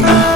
Mama.